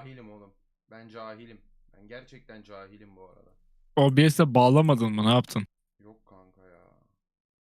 cahilim oğlum. Ben cahilim. Ben gerçekten cahilim bu arada. OBS'e bağlamadın mı? Ne yaptın? Yok kanka ya.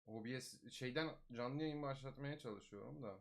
OBS şeyden canlı yayın başlatmaya çalışıyorum da.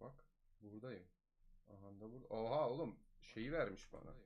Bak buradayım. Aha da burada. Oha oğlum şeyi vermiş bana. Aha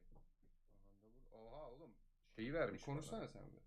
da bur- Oha oğlum şeyi vermiş. Bir konuşsana sen bir.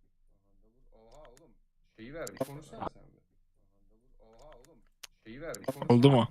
Aha da bur- Oha oğlum şeyi vermiş. Bir konuşsana sen bir. Aha da bur- Oha oğlum şeyi vermiş. Oldu mu?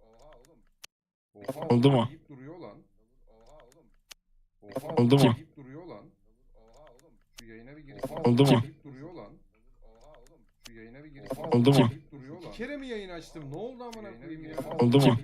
Oha oğlum. Oldu mu? deyip duruyor lan. Oha oğlum. Oha Oldu mu? deyip duruyor lan. Oha oğlum. Şu yayına bir gir. Oldu mu? deyip duruyor lan. Oha oğlum. Şu yayına bir gir. Oldu mu? deyip duruyor lan. İki kere mi yayın açtım? Ne oldu amına koyayım ya? Oldu mu?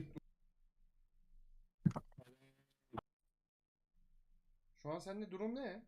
Şu an sende durum ne?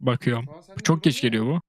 Bakıyorum. Şu an sende durum Çok geç ne? geliyor bu.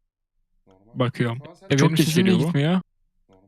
Normal. Bakıyorum. Şu an sende durum benim ne? sesim niye gitmiyor?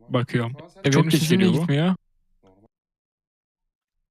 Bakıyorum. E durum benim ne? sesim niye gitmiyor? Normal.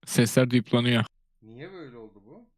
Sesler duyuplanıyor. Niye böyle oldu bu?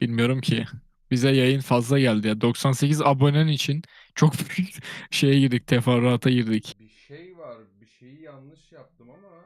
Bilmiyorum ki. Bize yayın fazla geldi ya. 98 abonen için çok büyük şeye girdik. Teferruata girdik. Bir şey var. Bir şeyi yanlış yaptım ama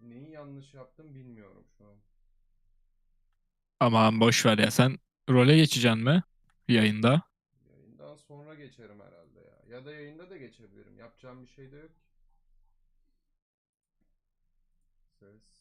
neyi yanlış yaptım bilmiyorum şu an. Aman boş ver ya. Sen role geçeceksin mi? Yayında. Yayından sonra geçerim ya. Da yayında da geçebilirim. Yapacağım bir şey de yok. Ses.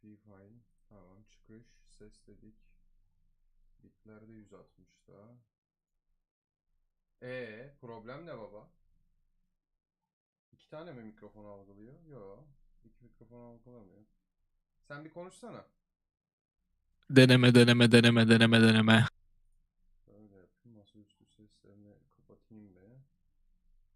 Fine. Tamam. Çıkış. Ses dedik. Bitlerde 160'da. Ee, problem ne baba? İki tane mi mikrofon algılıyor? Yo. İki mikrofon algılamıyor. Sen bir konuşsana. Deneme deneme deneme deneme deneme. Böyle yapayım. Masaüstü seslerini kapatayım be.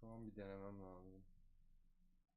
Şu an bir denemem lazım.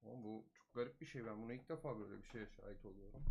Ama bu çok garip bir şey. Ben buna ilk defa böyle bir şeye şahit oluyorum.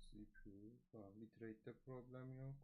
CPU. Tamam. Bitrate'de problem yok.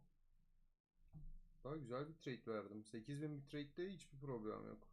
Daha güzel bitrate verdim. 8000 bitrate'de hiçbir problem yok.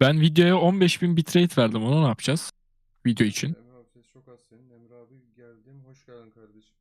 Ben videoya 15.000 bitrate verdim. Onu ne yapacağız? Video için. Ses çok az senin. Emre abi geldim. Hoş geldin kardeşim.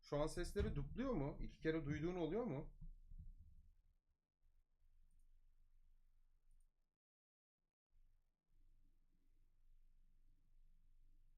Şu an sesleri dupluyor mu? İki kere duyduğun oluyor mu?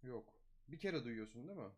Yok. Bir kere duyuyorsun değil mi?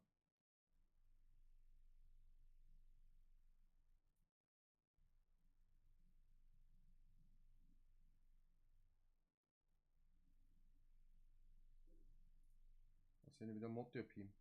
Seni bir de mod yapayım.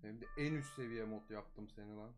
Hem de en üst seviye mod yaptım seni lan.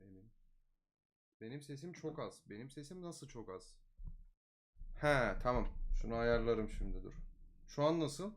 Emin. Benim sesim çok az. Benim sesim nasıl çok az? He tamam. Şunu ayarlarım şimdi dur. Şu an nasıl?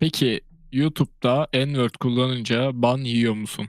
Peki YouTube'da N-word kullanınca ban yiyor musun?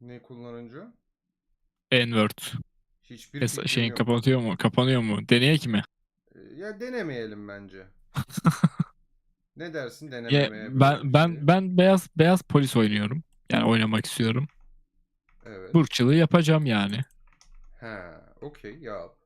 Ne kullanınca? N-word. Hiçbir fikrim şeyin yok. kapatıyor mu? Kapanıyor mu? Deneyek mi? Ee, Ya denemeyelim bence. Ne dersin Ya, denememeye böyle bir ben ben şeyi? ben beyaz beyaz polis oynuyorum. Yani oynamak istiyorum. Evet. Burçılığı yapacağım yani. He, okey yap.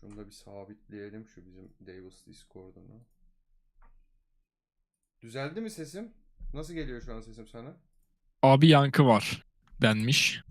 Şunu da bir sabitleyelim şu bizim Davis Discord'unu. Düzeldi mi sesim? Nasıl geliyor şu an sesim sana? Abi yankı var denmiş.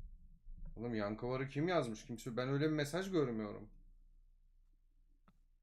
Oğlum Yankovar'ı kim yazmış? Kimse ben öyle bir mesaj görmüyorum.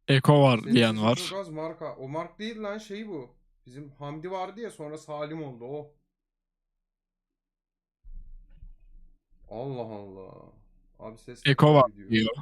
Eko var Senin diyen sesin var. Çok az marka. O mark değil lan şey bu. Bizim Hamdi vardı ya sonra Salim oldu o. Allah Allah. Abi ses Eko var gidiyor. diyor.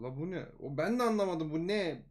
La bu ne? O ben de anlamadım bu ne?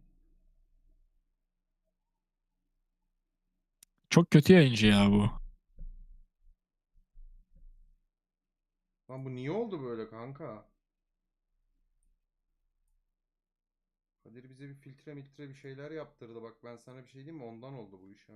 Çok kötü yayıncı ya bu. Lan bu niye oldu böyle kanka? Kadir bize bir filtre miltre bir şeyler yaptırdı. Bak ben sana bir şey diyeyim mi? Ondan oldu bu iş ha.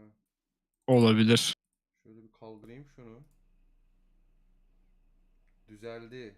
Olabilir. Şöyle bir kaldırayım şunu. Düzeldi.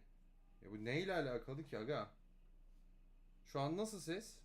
Ya bu neyle alakalı ki aga? Şu an nasıl ses?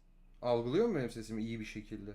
Algılıyor mu benim sesimi iyi bir şekilde?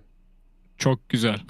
Çok güzel.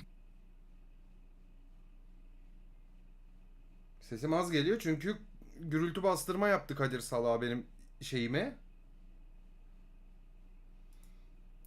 Sesim az geliyor çünkü gürültü bastırma yaptı Kadir Salağa benim şeyime.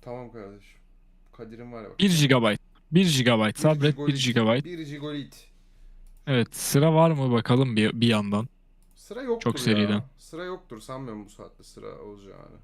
Tamam kardeşim. Kadir'in var ya bak. 1 GB. 1 GB sabret 1 gigolit. GB. 1 gigolit. Evet sıra var mı bakalım bir, bir yandan. Sıra yoktur Çok seriden. ya. Sıra yoktur. Sanmıyorum bu saatte sıra olacağını.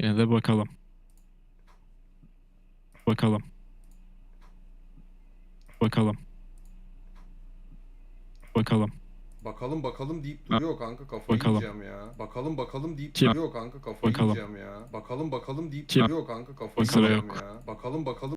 Yine de bakalım. Bakalım. Bakalım. Bakalım. Bakalım bakalım deyip duruyor kanka kafayı Bakalım. yiyeceğim ya. Bakalım bakalım deyip Kim? duruyor kanka kafayı Bakalım. yiyeceğim ya. Bakalım bakalım deyip Kim? duruyor kanka kafayı Bakalım yiyeceğim yok. ya. Bakalım bakalım.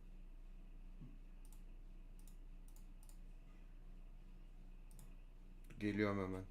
Geliyorum hemen.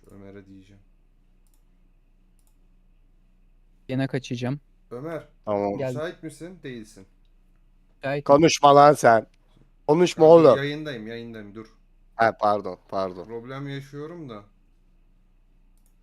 Şu Ömer'e diyeceğim. Gene kaçacağım. Ömer, Tamam. Gel. müsait misin? Değilsin. Gayet Konuşma lan sen. Konuşma Kanka, oğlum. Yayındayım, yayındayım. Dur. Ha pardon, pardon. Problem yaşıyorum da.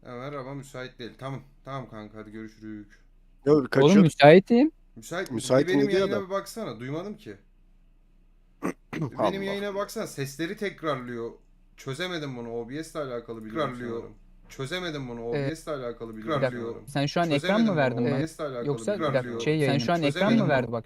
Ömer ama müsait değil. Tamam, tamam kanka hadi görüşürüz. Yok Oğlum kaçıyor. müsaitim. Müsait misin? Müsait Bir benim mi yayına adam? bir baksana. Duymadım ki. Bir benim Allah. yayına baksana. Sesleri tekrarlıyor. Çözemedim bunu. OBS ile alakalı biliyorum. Tekrarlıyor. Çözemedim bunu. OBS ile alakalı biliyorum. Bir. Tekrarlıyor. Sen şu an ekran mı verdin bana? Yoksa bir dakika şey yayını. Sen şu an ekran mı verdi bunu. bak?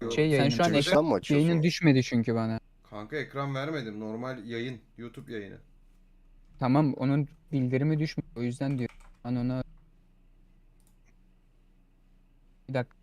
Şey Şey yayını. Sen şu an ekran Ekran mı açıyorsun? yayının düşmedi çünkü bana. Kanka ekran vermedim. Normal yayın. YouTube yayını. Tamam onun bildirimi düşmüyor. O yüzden diyor. Ben ona bir dakika.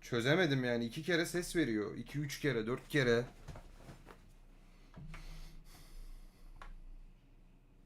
Çözemedim yani. iki kere ses veriyor. iki üç kere, dört kere.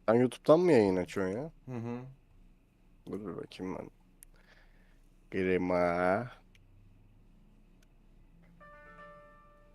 Sen YouTube'dan mı yayın açıyorsun ya? Hı hı. Dur bir bakayım ben. Grima.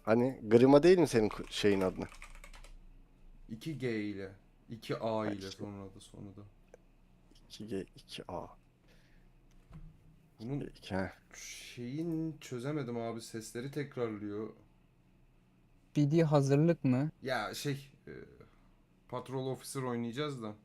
Hani Grima değil mi senin şeyin adı? 2G ile. 2A ile işte. sonra da sonra da. 2G, 2A. Bunun 2, ha. şeyin çözemedim abi. Sesleri tekrarlıyor. BD hazırlık mı? Ya şey e, Patrol Officer oynayacağız da.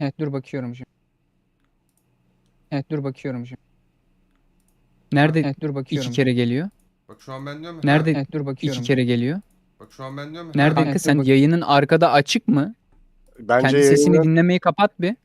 Evet dur bakıyorum şimdi. Evet dur bakıyorum şimdi. Nerede? Evet dur bakıyorum. İki kere geliyor. Bak şu an ben diyorum. Nerede? Evet dur bakıyorum. İki kere geliyor. bak şu an ben diyorum. Nerede? Kanka sen yayının arkada açık mı? Bence Kendi sesini yayını, dinlemeyi kapat bir.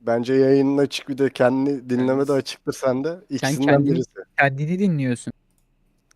bence yayının açık bir de kendi dinleme de açıktır sende. İkisinden kendin- birisi. Kendini dinliyorsun.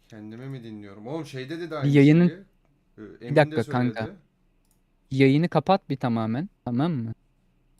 Kendime mi dinliyorum? Oğlum şeyde de Bir aynı yayının- şeyi. E, Emin de dakika söyledi. kanka. Yayını kapat bir tamamen. Tamam mı?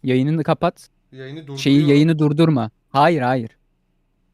Yayınını kapat. Yayını durduruyor. Şeyi yayını durdurma. Hayır hayır.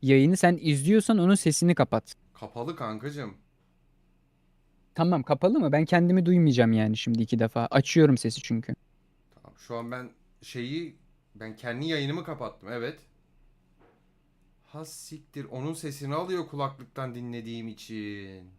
Yayını sen izliyorsan onun sesini kapat. Kapalı kankacım. Tamam kapalı mı? Ben kendimi duymayacağım yani şimdi iki defa. Açıyorum sesi çünkü. Tamam şu an ben şeyi ben kendi yayınımı kapattım evet. Ha siktir onun sesini alıyor kulaklıktan dinlediğim için.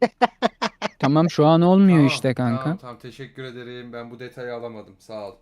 Tamam şu an olmuyor Tamam, işte kanka. Tamam tamam teşekkür ederim. Ben bu detayı alamadım. Sağ ol.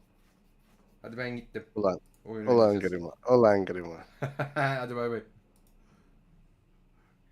Hadi ben gittim. Ulan, Oyun ulan oynayacağız. Grima, ulan Grima. Hadi bay bay.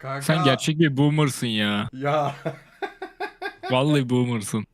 Kanka. Sen gerçek bir boomersın ya. Ya. Vallahi boomersın.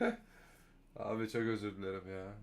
Abi çok özür dilerim ya.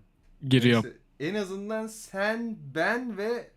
Giriyorum. Neyse, en azından sen, ben ve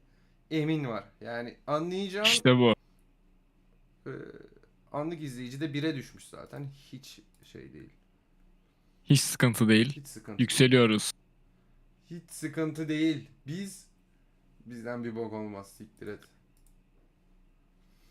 Emin var. Yani anlayacağım. İşte bu. e, anlık izleyici de 1'e düşmüş zaten. Hiç şey değil. Hiç sıkıntı değil. Hiç sıkıntı. değil. Yükseliyoruz. Hiç sıkıntı değil. Biz bizden bir bok olmaz. Siktir et.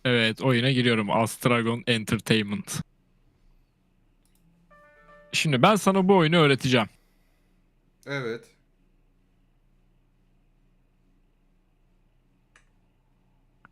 Evet oyuna giriyorum. Astragon Entertainment. Şimdi ben sana bu oyunu öğreteceğim. Evet.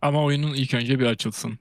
Ama oyunun ilk önce bir açılsın.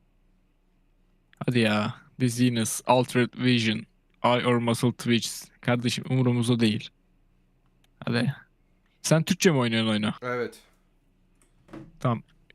Hadi ya. Dizziness, Altered Vision, Eye or Muscle Twitch. Kardeşim umurumuzda değil. Hadi. Sen Türkçe mi oynuyorsun oyunu? Evet.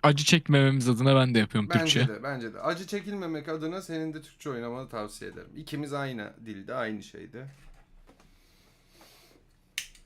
Acı çekmememiz adına ben de yapıyorum Bence Türkçe. de bence de. Acı çekilmemek adına senin de Türkçe oynamanı tavsiye ederim. İkimiz aynı dilde, aynı şeyde.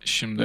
Şimdi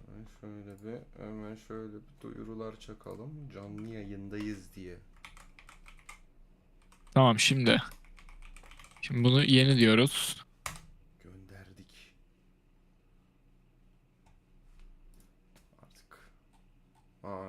Hemen şöyle bir hemen şöyle bir duyurular çakalım. Canlı yayındayız diye. tamam şimdi. Şimdi bunu yeni diyoruz. Gönderdik. Artık. Aa,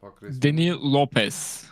kapak resmi. Daniel Lopez.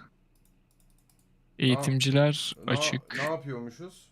Eğitimciler Ne- açık. Ne yapıyormuşuz?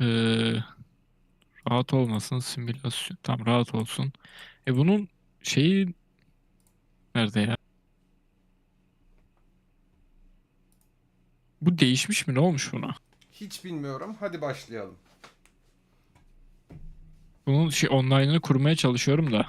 Ee, rahat olmasın simülasyon. Tam rahat olsun. E bunun şeyi nerede ya? Bu değişmiş mi? Ne olmuş buna? Hiç bilmiyorum. Hadi başlayalım. Bunun şey online'ını kurmaya çalışıyorum da.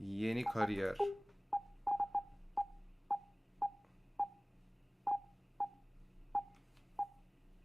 Yeni kariyer.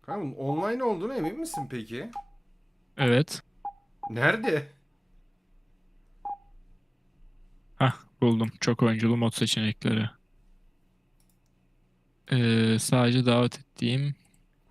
Kanka online olduğunu emin misin peki? Evet. Nerede? Hah buldum. Çok oyunculu mod seçenekleri. Ee, sadece davet ettiğim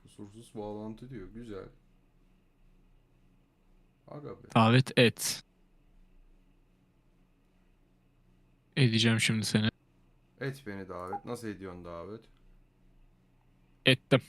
Kusursuz bağlantı diyor. Güzel. Aga be. davet et. Edeceğim şimdi seni. Et beni davet. Nasıl ediyorsun davet? Ettim.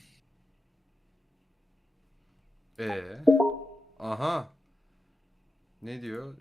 Ee. Aha. Ne diyor?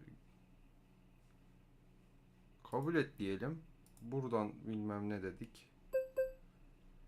Kabul et diyelim. Buradan bilmem ne dedik.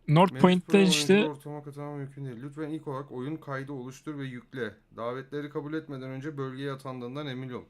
North Mevcut Point'te işte ortama katılman mümkün değil. Lütfen ilk olarak oyun kaydı oluştur ve yükle. Davetleri kabul etmeden önce bölgeye atandığından emin ol.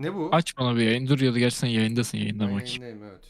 Ne bu? aç bana bir yayın. Dur ya da gerçi sen yayındasın Ben yayında bakayım. yayındayım, evet.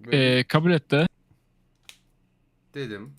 Böyle Ee, kabul et de. dedim.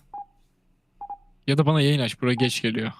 Ya da bana yayın aç. Buraya geç geliyor.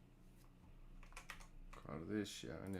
Kardeş yani.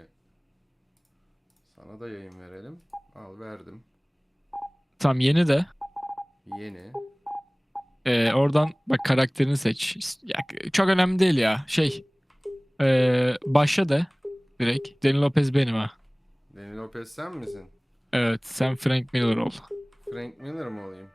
Sana da yayın verelim. Al verdim. Tam yeni de. Yeni. Ee, oradan bak karakterini seç. Ya, çok önemli değil ya. Şey. Ee, başla de. Direkt. Danny Lopez benim ha. Danny Lopez sen misin? Evet. Sen Frank Miller ol. Frank Miller mı olayım?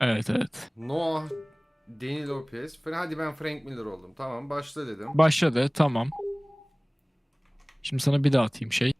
Evet evet. Noah Danny Lopez. Hadi ben Frank Miller oldum. Tamam başla dedim. Başla de. Tamam. Şimdi sana bir daha atayım şey.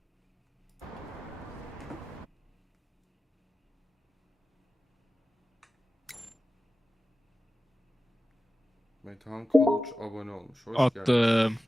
Metehan Kaluç abone olmuş. Hoş geldin. Attım.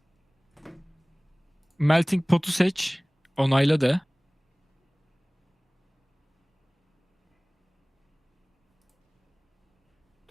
Melting Pot'u seç. Onayla de.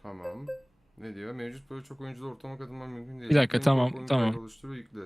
Tamam. Ne diyor? Mevcut böyle çok oyuncuda ortama katılman mümkün değil. Bir dakika, tamam, tamam. kaydı Oluştur ve yükle.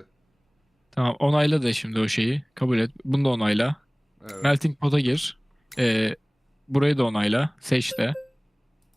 Tamam onayla de şimdi o şeyi. Kabul et. Bunu da onayla. Evet. Melting Pot'a gir. Ee, burayı da onayla. Seç de.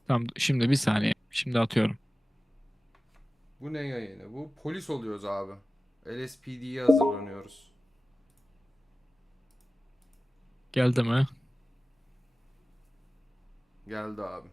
Tamam şimdi bir saniye. Şimdi atıyorum. Bu ne yayını? Bu polis oluyoruz abi. LSPD'ye hazırlanıyoruz. Geldi mi? Geldi abi.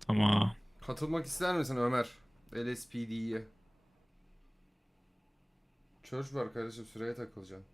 Tamam. Katılmak ister misin Ömer? LSPD'ye. Church var kardeşim süreye takılacaksın.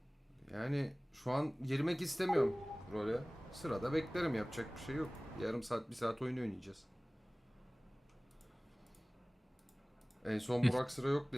Yani şu an girmek istemiyorum role. Sırada beklerim yapacak bir şey yok. Yarım saat bir saat oyun oynayacağız. En son Burak sıra yok.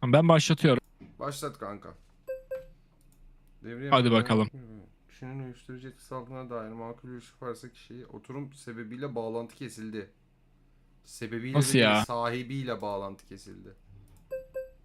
Tamam, Ben başlatıyorum. Başlat kanka. Devriye Hadi bakalım. Kişinin uyuşturucu etkisi altına dair makul ilişki varsa kişiyi oturum sebebiyle bağlantı kesildi. Sebebiyle Nasıl değil, ya? sahibiyle bağlantı kesildi.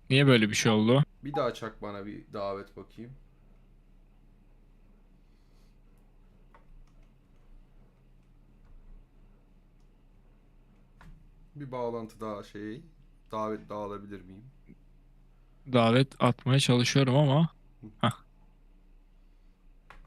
Niye böyle bir şey oldu? Bir daha çak bana bir davet bakayım. Bir bağlantı daha şey. Davet daha alabilir miyim? Davet atmaya çalışıyorum ama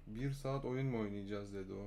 Bir saat oyun mu oynayacağız dedi o.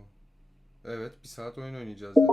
Evet bir saat oyun oynayacağız dedim.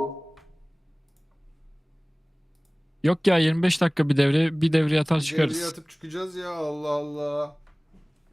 yok ya 25 dakika bir devre bir devre atar çıkarız. devreye atıp çıkacağız ya Allah Allah.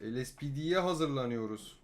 LSPD'ye hazırlanıyoruz.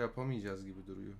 Yapamayacağız gibi duruyor.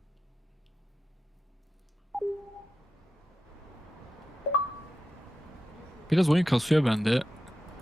Biraz oyun kasıyor bende.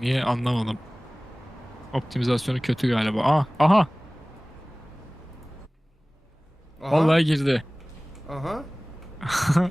Niye anlamadım. Optimizasyonu kötü galiba. Aa, aha, Aha, vallahi girdi. Aha.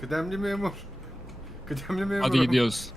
Kıdemli memur. Kıdemli memur. Hadi gidiyoruz.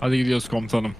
Hadi gidiyoruz komutanım.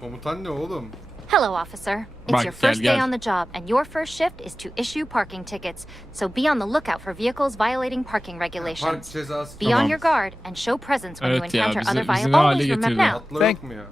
Komutan ne oğlum? Hello, officer. It's Bak, your gel, first day gel. on the job, and your first shift is to issue parking tickets. So be on the lookout for vehicles violating parking Park regulations. cezası. Be Tamam. on your guard and show presence when you Evet ya, encounter bizi- other bizi violations. ne hale Always remember getirdi? now. Atla Thank- yok mu ya?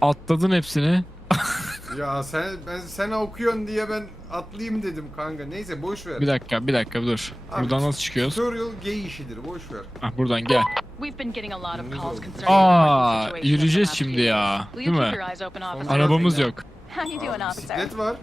Atladın hepsini. Ya sen ben sen okuyorsun diye ben atlayayım dedim kanka. Neyse boş ver. Bir dakika bir dakika dur. Abi, Buradan nasıl çıkıyoruz? Tutorial gay işidir boş ver. Ah buradan gel. Aa yürüyeceğiz şimdi ya. Değil mi? Arabamız yok. Aa, bisiklet var.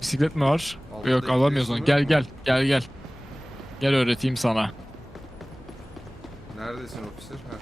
Bisiklet mi var? Altta Yok alamıyoruz onu. ekliyorsun Gel gel. Gel gel. Gel öğreteyim sana. Neredesin ofisir? Ha.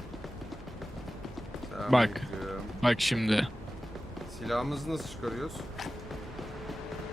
Bak. Bak şimdi. Silahımızı nasıl çıkarıyoruz?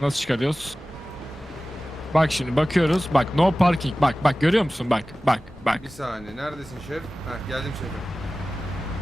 Nasıl çıkarıyoruz? Bak şimdi bakıyoruz. Bak no parking. Bak bak görüyor musun? Bak bak bak. Bir saniye. Neredesin şef? Ha geldim şefim.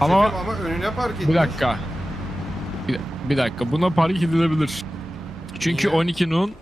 Ama Şefim ama önüne park etmiş. bir dakika. Bir, bir dakika. Buna park edilebilir. Çünkü Niye? 12 nun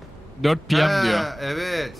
4 PM Ha, diyor. Evet.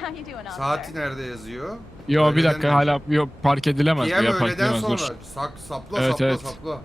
How you doing, officer? Saati nerede yazıyor? Yo bir öğleden dakika önce. hala yo, park edilemez. PM ya park öğleden edilemez sonra. dur. Sak, sapla Evet, sapla evet. sapla.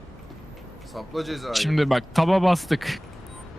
Sapla cezayı. Şimdi bak taba bastık.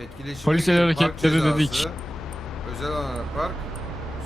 Etkileşime polis el hareketleri dedik. Özel alana park.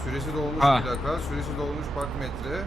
Süresi dolmuş Ha. plaka. Süresi dolmuş park metre.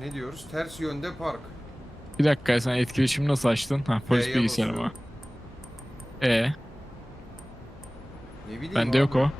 Ne diyoruz? Ters yönde park. Bir dakika sen etkileşimi nasıl açtın? Ha polis F'ye bilgisayarı mı? E Ne bileyim bende yok o.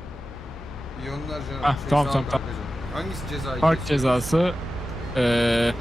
İyonlar canım. Ah, Şey, tamam, tamam, tamam. Hangisi cezayı Park kesiyor? cezası eee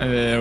eee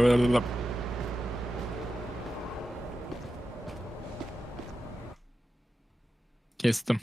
Kestim.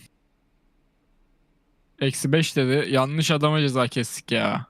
Eksi 5 dedi. Yanlış adama ceza kestik ya.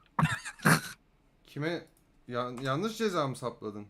Kime? Ya, yanlış ceza mı sapladın?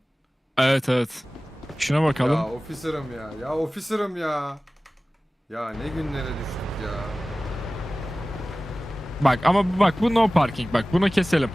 Evet evet. Şuna bakalım. Ya officer'ım ya. Ya officer'ım ya. Ya ne günlere düştük ya. Bak ama bak bu no parking. Bak bunu keselim.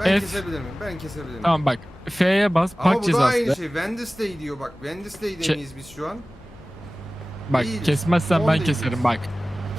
Ben Evet. kesebilir miyim? Ben kesebilir miyim? Tamam bak. F'ye bas. Ama Park bu da cezası. aynı de. şey. Wednesday diyor bak. Wednesday'de Şey- miyiz biz şu an? Bak değiliz. kesmezsen ben Ondayız keserim bak.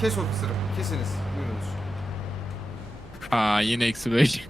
Kes officer'ım. Kesiniz. Buyurunuz. Aa yine eksi 5.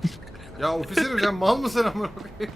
Ya officer'ım sen mal mısın amına koyayım?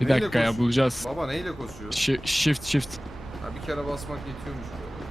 Bir Neyle dakika ya koşuyor? bulacağız. Baba neyle koşuyor? Şi- Shift shift. Ha, bir kere basmak yetiyormuş. böyle.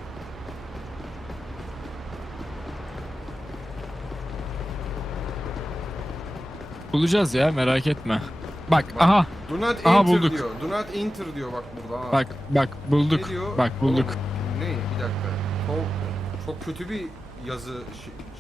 Bulacağız ya merak etme. Bak Bak. aha Do not Aha, enter bulduk. diyor. Do not enter diyor bak burada. Ha. bak bak bulduk. Ne diyor? Bak bulduk. Oğlum, ne? Bir dakika. Çok, çok kötü bir yazı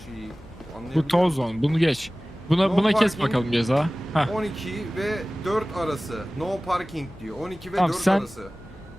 şeyi. Bu Anlayabiliyor musun? zone. Bunu geç. Buna No buna kes parking. bakalım ceza. Heh. 12 ve 4 arası. No parking diyor. 12 ve Tamam, 4 sen- arası.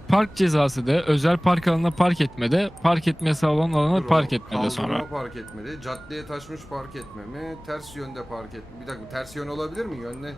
Park cezası da özel park alanına park etmede, park etme yasağı olan alana Dur park o, etmede kaldırıma sonra. park etmedi. Caddeye taşmış park etme mi? Ters yönde park etme. Bir dakika ters yön olabilir mi? Yön ne?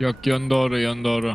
Yok yön doğru yön doğru.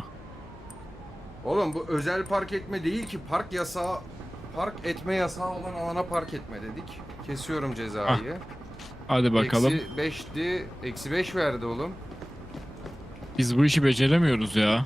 Oğlum bu özel park etme değil ki. Park yasağı park etme yasağı olan alana park etme dedik. Kesiyorum cezayı. Hadi bakalım. Eksi 5'ti. Eksi 5 verdi oğlum. Biz bu işi beceremiyoruz ya.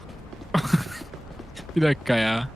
bir dakika ya.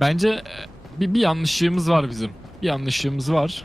Bence e, bir, bir yanlışlığımız var bizim. Bir yanlışlığımız var.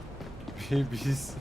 biz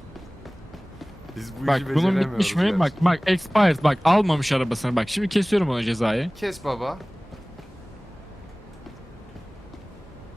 biz bu Bak bunun bitmiş mi? Bak bak expired bak almamış arabasını bak. Şimdi kesiyorum ona cezayı. Kes baba.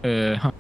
Ee, ha.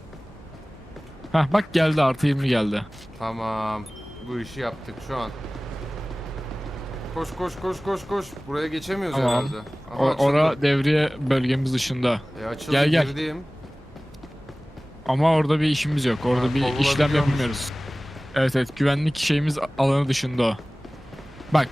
Hah bak geldi artı 20 geldi. Tamam. Bu işi yaptık şu an. Koş koş koş koş koş. Buraya geçemiyoruz Tamam. herhalde. Aha, O, açıldı. ora devriye bölgemiz dışında. E, açıldı Gel, gel. girdim. Ama orada bir işimiz yok. Orada Ha, bir işlem musun? yapamıyoruz. Evet evet güvenlik şeyimiz alanı dışında o. Bak.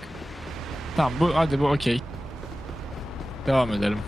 Tamam bu hadi bu okey. Devam edelim.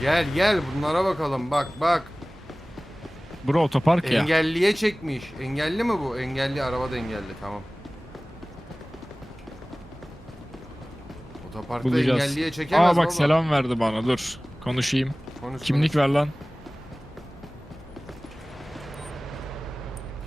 Gel gel bunlara bakalım. Bak bak. Bura otopark ya. Engelliye çekmiş. Engelli mi bu? Engelli araba da engelli. Tamam. Otoparkta Bulacağız. engelliye çekemez Aa bak baba. selam verdi bana dur. Konuşayım. Konuş, Kimlik konuş. ver lan.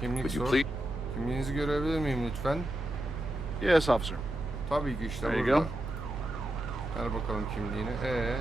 Kimlik Would you sor. please? Kimliğinizi görebilir miyim lütfen? Yes, officer. Tabii ki işte There you burada. go. Ver bakalım kimliğini. Ee,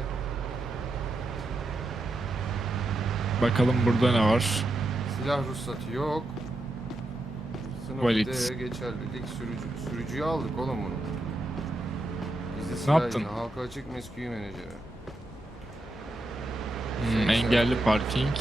Bakalım burada ne var. silah ruhsatı yok. Sınıf Valid. D, geçerlilik, sürücü, sürücüyü aldık oğlum bunu. Gizli Ne silah yaptın? izni, halka açık meskû menajeri. Hmm, engelli parking.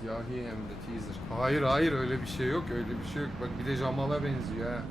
Siyahi hem de teaser. Hayır hayır öyle bir şey yok öyle bir şey yok. Bak bir de Jamal'a benziyor ha.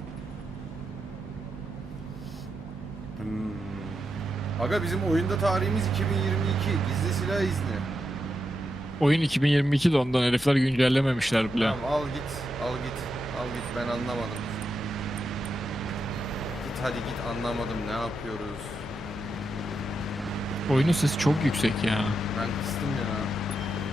Hmm. Aga bizim oyunda tarihimiz 2022. Gizli silah izni. Oyun 2022'de ondan herifler güncellememişler bile. Tamam al git. Al git. Al git ben anlamadım. Git hadi git anlamadım ne yapıyoruz. Oyunun sesi çok yüksek ya. Ben kıstım ya.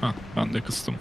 Hah ben de kıstım.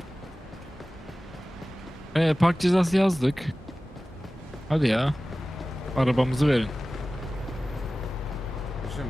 Ee, park cezası yazdık. Hadi ya. Arabamızı verin. Şimdi.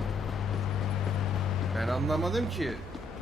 Ben anlamadım ki.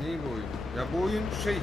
Ne bu oyun? Ya bu oyun şey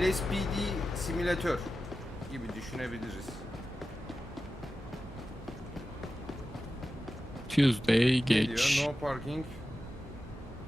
LSPD simülatör gibi düşünebiliriz. Tuesday Ne geç. diyor? No parking.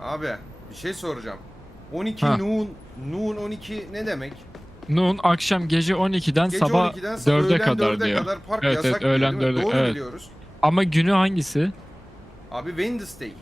Abi bir şey soracağım. 12 Ha. noon noon 12 ne demek? Noon akşam gece 12'den Gece sabah 12'den 4'e öğlen kadar 4'e diyor. kadar park Evet, yasak evet, diyor, öğlen değil mi? 4'e Doğru evet. biliyoruz. Ama günü hangisi? Abi Wednesday.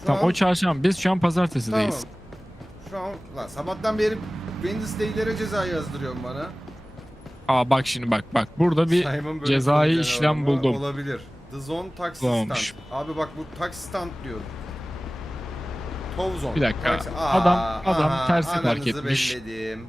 Şu Tamam an- o çarşamba. Biz şu an Tamam. pazartesideyiz. Şu an lan sabahtan beri Wednesday'lere ceza yazdırıyorsun bana. Aa bak şimdi bak bak. Burada bir Simon böyle cezai işlem buldum. Olabilir. The Zone Taxi. Stand. Abi bak bu taxi stand diyor. Tow Zone. Bir dakika. Taxi- Adam- adam aha, tersi park etmiş. belledim.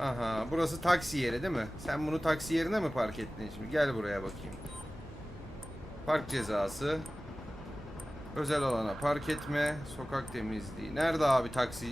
Aha burası taksi yeri değil mi? Sen bunu taksi yerine mi park ettin şimdi? Gel buraya bakayım. Park cezası. Özel alana park etme. Sokak temizliği. Nerede abi taksi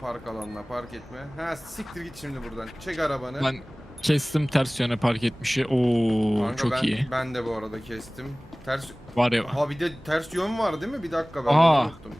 park alanına park etme? Ha siktir git şimdi buradan. Çek arabanı. Ben kestim ters yöne park etmişi. Oo Kanka çok ben, iyi. Ben de bu arada kestim. Ters Var ya Ha bir de ters yön var değil mi? Bir dakika ben Aa. unuttum.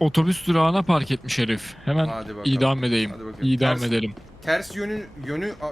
otobüs durağına park etmiş herif. Hemen Hadi bakalım. idam edeyim. Hadi bakalım. İdam Ters- edelim. Ters yönü yönü a,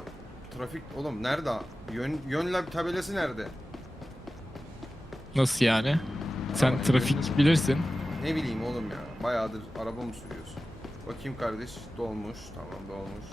trafik oğlum nerede? Yön yön lab tabelası nerede? Nasıl yani? Sen Tamam, trafik bilirsin. Ne bileyim oğlum ya. Bayağıdır araba mı sürüyorsun? Bakayım kardeş dolmuş. Tamam dolmuş.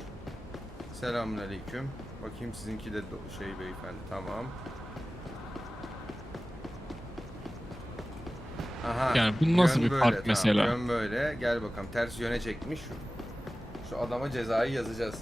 Selamünaleyküm. Bakayım sizinki de do- şey beyefendi. Tamam. Aha. Yani bu nasıl bir park tamam, mesela? Yön böyle. Gel bakalım. Ters yöne çekmiş. Şu adama cezayı yazacağız.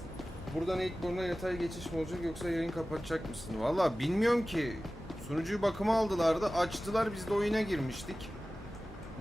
Buradan ilk buruna yatay geçiş mi olacak yoksa yayın kapatacak mısın? Valla bilmiyorum ki. Sunucuyu bakıma aldılardı. Açtılar biz de oyuna girmiştik.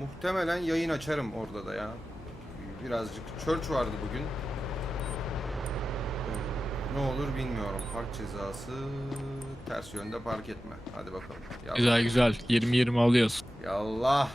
Muhtemelen yayın açarım orada da ya. Birazcık church vardı bugün. Ne olur bilmiyorum. Park cezası ters yönde park etme. Hadi bakalım. Yallah. Güzel güzel. 20-20 alıyoruz. Yallah.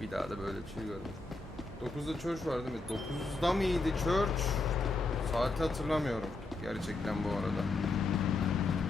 Bir daha da böyle bir şey görmedim. 9'da church var değil mi? 9'da mıydı church? Saati hatırlamıyorum. Gerçekten bu arada.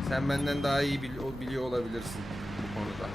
Sen benden daha iyi bili- biliyor olabilirsin bu konuda.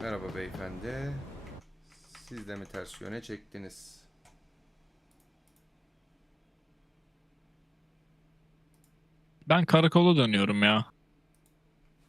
Merhaba beyefendi. Siz de mi ters yöne çektiniz? Ben karakola dönüyorum ya.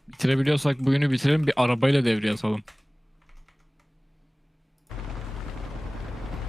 Bitirebiliyorsak bugünü bitirelim bir arabayla devreye atalım.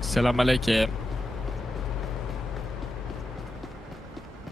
Selamünaleyküm.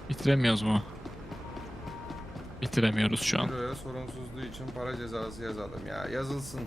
Bitiremiyoruz mu? Bitiremiyoruz şu an. Buraya sorumsuzluğu için para cezası yazalım. Ya yazılsın.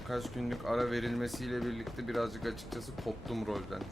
Birkaç günlük ara verilmesiyle birlikte birazcık açıkçası koptum rolden.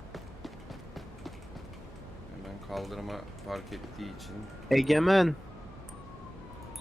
Kaldırıma park ettiği için. Egemen,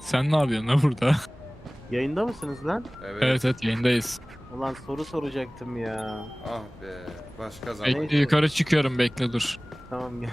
Sen ne yapıyorsun lan burada? yayında mısınız lan? Evet. evet evet yayındayız. Ulan soru soracaktım ya. Ah be. Başka zaman. Bekle yukarı çıkıyorum bekle dur. Tamam gel.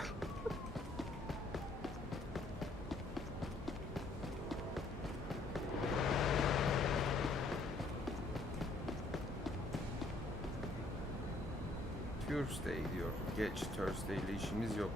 Tuesday diyor. Geç Thursday ile işimiz yok.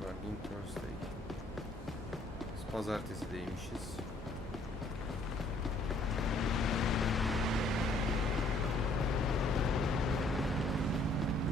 Parking Thursday. Biz pazartesideymişiz.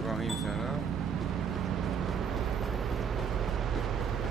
İbrahim sana.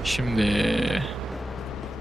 Şimdi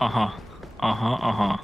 aha aha aha.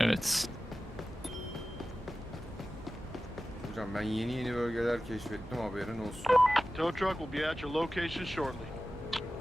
Evet. Hocam ben yeni yeni bölgeler keşfettim haberin olsun. Tow truck will be at your location shortly.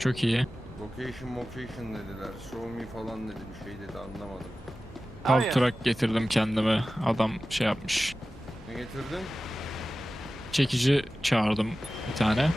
Çok iyi. Location location dediler. Show me falan dedi bir şey dedi anlamadım. Tav truck getirdim kendime. Adam şey yapmış. Ne getirdin? Çekici çağırdım bir tane.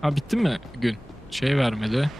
Ha bitti mi gün? Şey vermedi.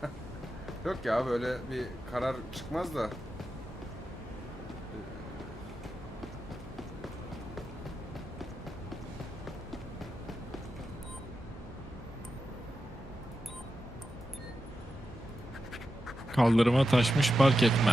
Yok ya böyle bir karar çıkmaz da. Kaldırıma taşmış park etme.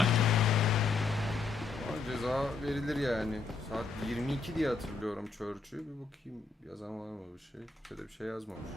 Ama ceza verilir yani. Saat 22 diye hatırlıyorum Church'ü. Bir bakayım yazan var mı bir şey? Kimse de bir şey yazmamış.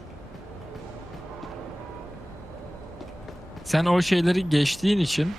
Sen o şeyleri geçtiğin için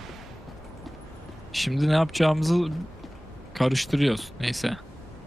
şimdi ne yapacağımızı karıştırıyoruz. Neyse.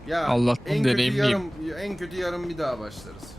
Ya Allah'tan en kötü deneyimliyim. yarın, en kötü yarın bir daha başlarız.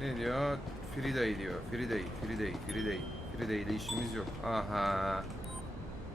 Ne diyor? Free day diyor. Free day, free day ile işimiz yok. Aha.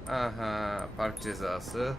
Aha. Park cezası.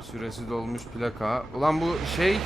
Süresi dolmuş plaka. Ulan bu şey...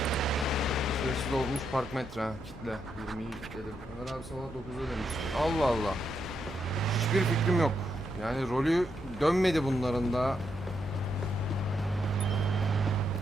Süresi dolmuş park metre. Kitle. 20'yi kilitledim. Ömer abi sabah 9'da demişti. Allah Allah. Hiçbir fikrim yok. Yani rolü dönmedi bunların da.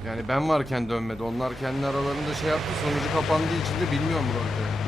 Yani ben varken dönmedi. Onlar kendi aralarında şey yaptı. Sonucu kapandığı için de bilmiyorum rolde.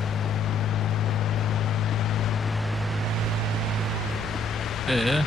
Ee.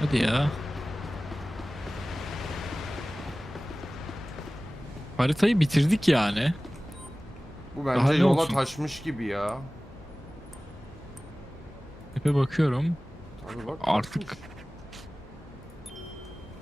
Hadi ya. Haritayı bitirdik yani. Bu Daha bence ne yola olsun? taşmış gibi ya. Epe bakıyorum. Tabii bak. Artık- taşmış.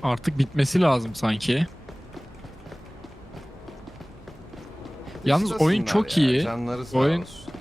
Artık bitmesi lazım sanki. Yalnız oyun çok ya, iyi. Canları sağ Oyun- olsun.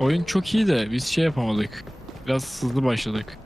Oyun çok iyi de biz şey yapamadık. Biraz hızlı başladık.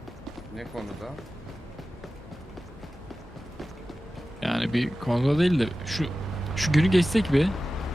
Ne konuda? Yani bir konuda değil de şu şu günü geçsek bir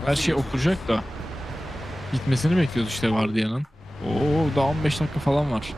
her şey okuracak da bitmesini bekliyoruz işte vardiyanın. Oo daha 15 dakika falan var.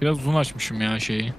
Biraz uzun açmışım ya şeyi.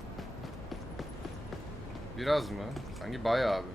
Biraz mı? Sanki bayağı abi.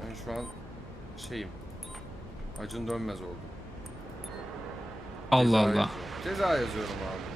Ben şu an şeyim. Acın dönmez oldum. Allah Ceza Allah. Ceza yazıyorum abi.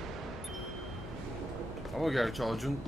Ama gerçi Acun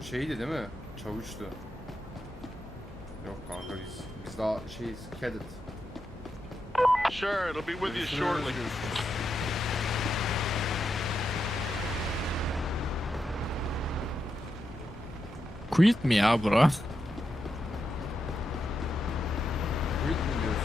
şeydi değil mi? Çavuştu. Yok kanka biz biz daha şeyiz cadet. Sure, it'll be with you shortly. Quit mi ya bura? Quit mi diyorsun?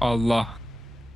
Allah.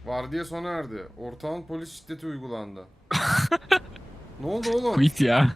Vardiya sona erdi. Ortağın polis şiddeti uygulandı. ne oldu oğlum? Quit ya.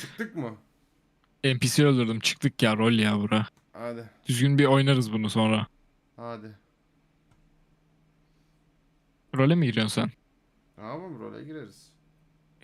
Çıktık mı? NPC öldürdüm. Çıktık ya rol ya bura. Hadi. Düzgün bir oynarız bunu sonra. Hadi. Role mi giriyorsun sen? Tamam role gireriz.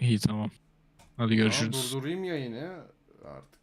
İyi tamam. Hadi Tamam, görüşürüz. durdurayım yayını. Artık